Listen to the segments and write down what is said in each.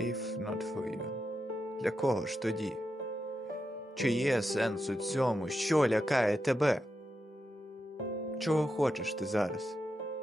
If not for you. Для кого ж тоді? Чи є сенс у цьому, що лякає тебе? Чого хочеш ти зараз,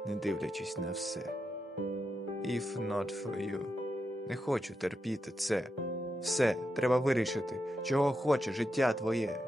не дивлячись на все? If not for you. Не хочу терпіти це. Все, треба вирішити, чого хоче життя твоє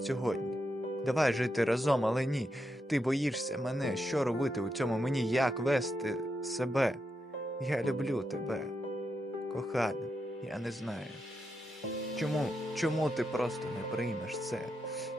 сьогодні. Давай жити разом, але ні. Ти боїшся мене, що робити у цьому мені, як вести себе. Я люблю тебе, кохана, я не знаю. Чому, чому ти просто не приймеш це?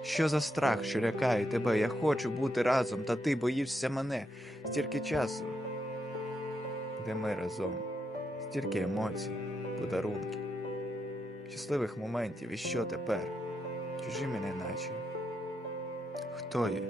Що за страх, що лякає тебе? Я хочу бути разом, та ти боїшся мене. Стільки часу, де ми разом, стільки емоцій, подарунків, щасливих моментів, і що тепер? Чужі мене наче. Хто я,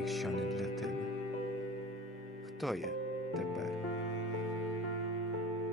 якщо не для тебе? Хто я?